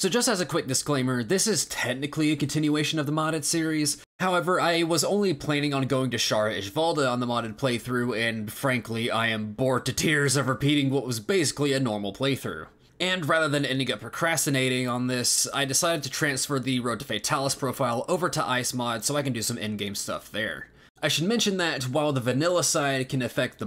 So just as a quick disclaimer, this is technically a continuation of the modded series. However, I was only planning on going to Shara Ishvalda on the modded playthrough, and frankly, I am bored to tears of repeating what was basically a normal playthrough. And rather than ending up procrastinating on this, I decided to transfer the Road to Fatalis profile over to Ice Mod so I can do some in-game stuff there. I should mention that while the vanilla side can affect the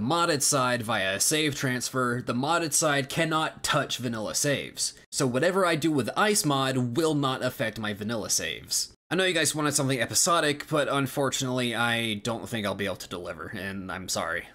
modded side via a save transfer, the modded side cannot touch vanilla saves. So whatever I do with Ice Mod will not affect my vanilla saves. I know you guys wanted something episodic, but unfortunately I don't think I'll be able to deliver, and I'm sorry.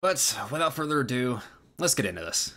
But without further ado, let's get into this.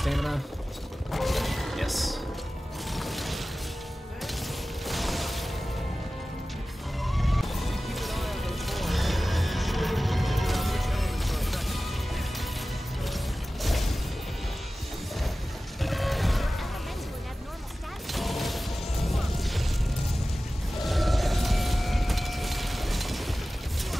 Stamina? Yes.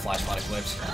Flash pod equipped.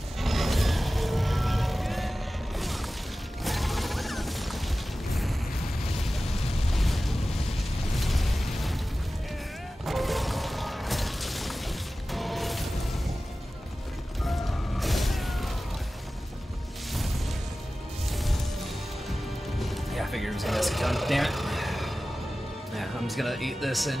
This and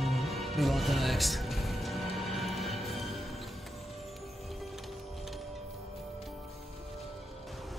move on to the next.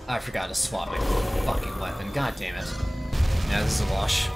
I forgot to swap my fucking weapon. God damn it. Yeah, this is a wash.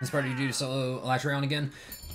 This part you do solo Latreon again?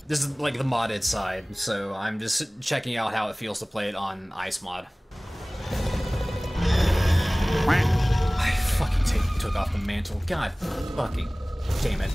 This is like the modded side, so I'm just checking out how it feels to play it on Ice Mod. Mantle. God fucking damn it.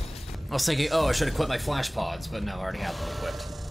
I was thinking, oh, I should equip my flash pods, but no, I already have them equipped.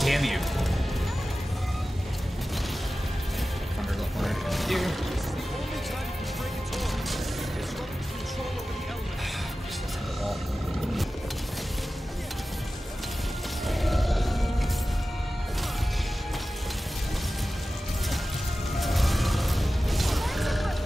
Damn you.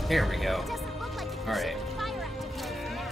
Here. We go. It doesn't look like the All right. fire active mode for now.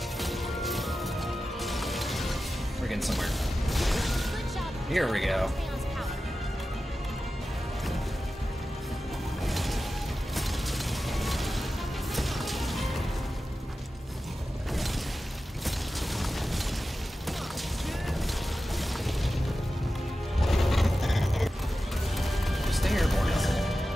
We're getting somewhere. Here we go.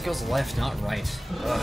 It goes left, not right. Ugh.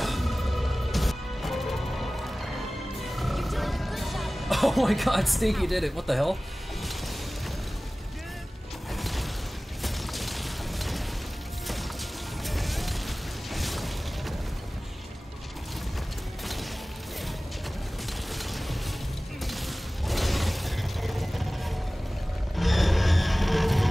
You're doing a good job. Oh my god, Stinky did it. What the hell?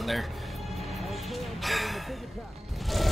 in there.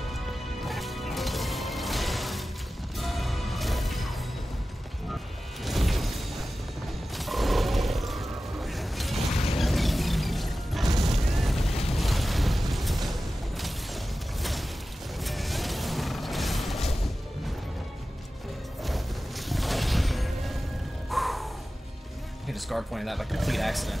just guard pointing that by complete accident.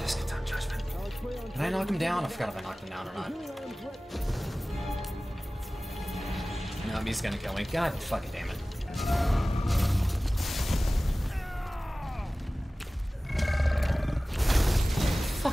Just get time judgment. Did I knock him down? I forgot if I knocked him down or not. No, he's gonna kill me. God fucking damn it.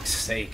Sake.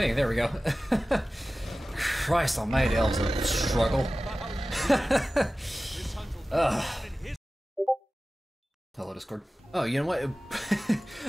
Hey, there we go. Christ almighty, was a struggle. Hello, Discord. Oh, you know what?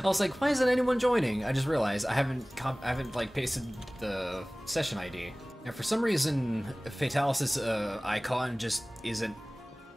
I was like, why isn't anyone joining? I just realized I haven't I haven't like pasted the session ID. And for some reason, Fatalis' uh, icon just isn't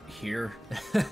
here.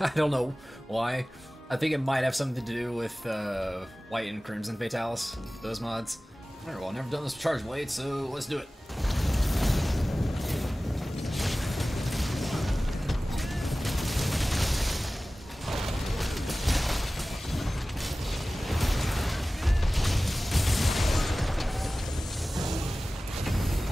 I don't know why. I think it might have something to do with uh, White and Crimson Fatalis, those mods. Alright, well, I've never done this with Charge Blade, so let's do it.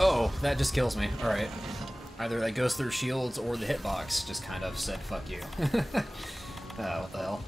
Oh, that just kills me. Alright. Either that goes through shields or the hitbox just kind of said fuck you. uh, what the hell?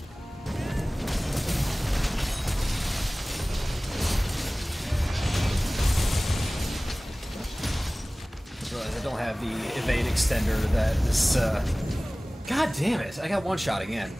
I don't have the evade extender that this, uh... God damn it! I got one shot again.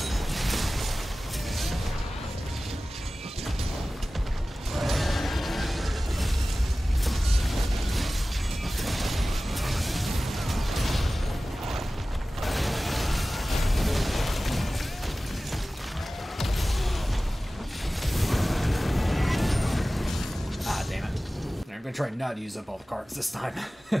Gonna try not to use up all the cards this time.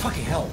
Fucking hell.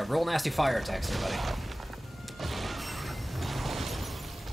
Yeah, real nasty fire attacks there, buddy.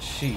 Sheesh.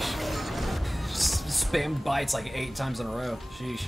Spam bites like eight times in a row. Sheesh.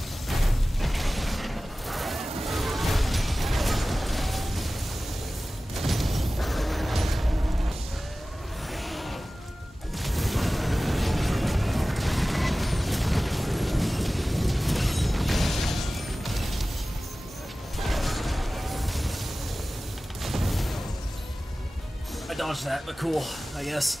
I dodged that, but cool. I guess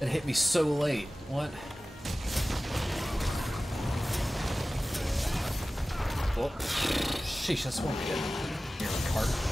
it hit me so late. What? Well, sheesh, that's one good. Here, cart.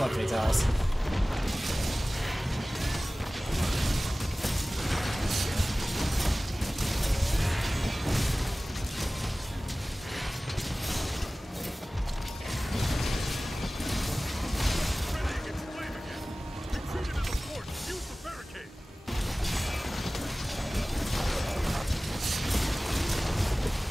Fucked, Fatalis.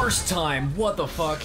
Worst time. What the fuck?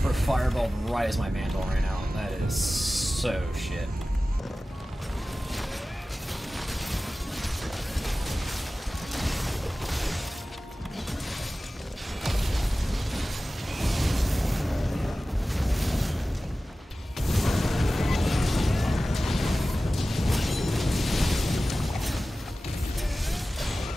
For fireball right as my mantle right now. That is so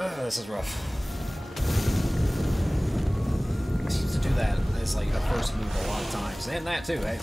Ah, this is rough. Used to do that as like a first move a lot of times. And that too, eh?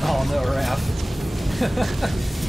Oh no, Raph.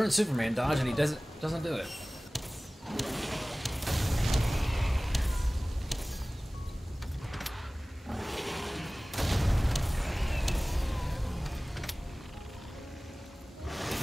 Turn Superman dodge and he doesn't doesn't do it.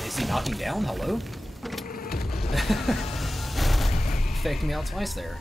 Is he knocking down? Hello? Faked me out twice there.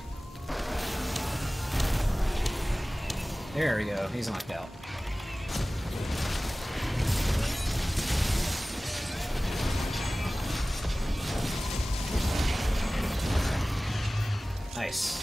There we go. He's knocked out. Nice.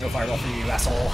No fireball for you, asshole.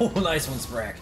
oh, nice one, Sprack.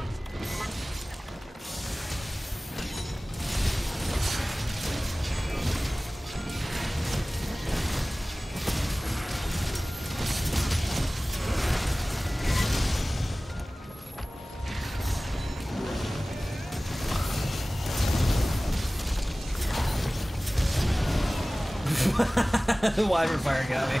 The wyvern fire got me.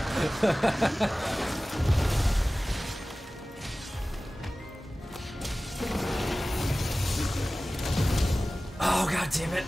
oh god damn it!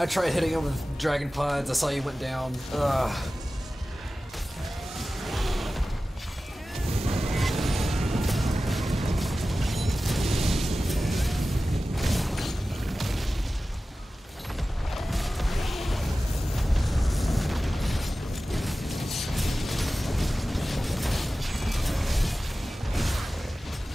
I tried hitting him with dragon pods. I saw you went down. Ugh.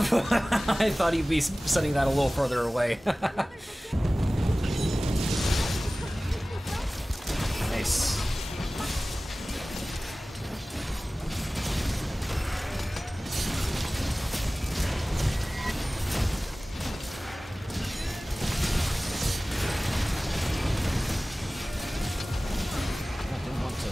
I thought he'd be sending that a little further away.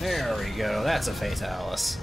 There we go. That's a Fatalis.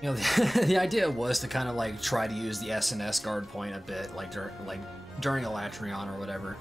You know, the, the idea was to kind of like try to use the SNS guard point a bit, like dur- like during Alatreon or whatever.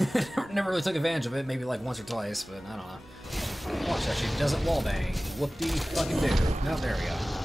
Never really took advantage of it, maybe like once or twice, but I don't know. Watch that she doesn't wallbang. Whoop-de fucking do. No, there we go.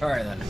Alright then.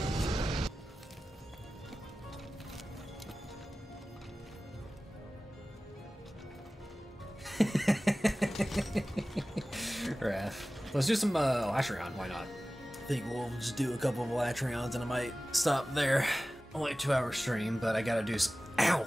Wrath. Let's do some uh, Lasheron, why not? I think we'll just do a couple of Latreons and I might stop there. Only a two hour stream, but I gotta do some- Ow!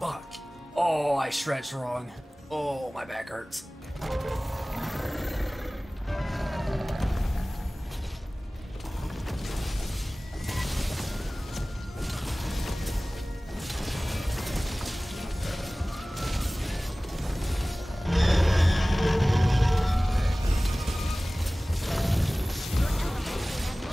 Fuck! Oh, I stretched wrong. Oh, my back hurts.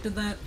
Predicted that?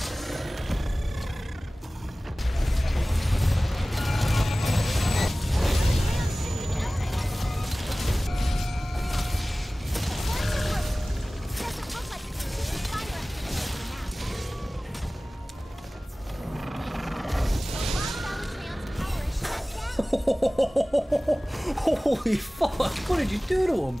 Holy fuck! What did you do to him?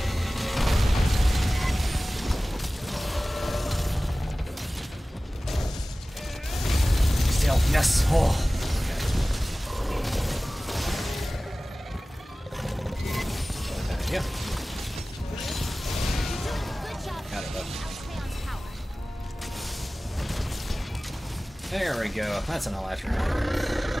There we go. That's an Alatreon.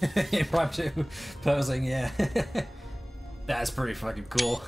Impromptu posing, yeah. That's pretty fucking cool.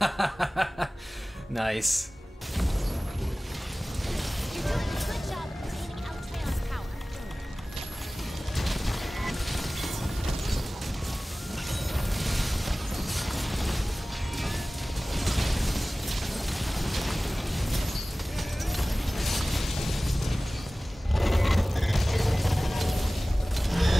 nice.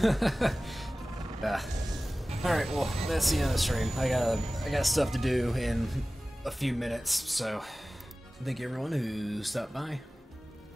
well. ah. Alright, well, that's the end of the stream. I got I got stuff to do in a few minutes, so thank you everyone who stopped by.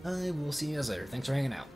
I will see you guys later. Thanks for hanging out.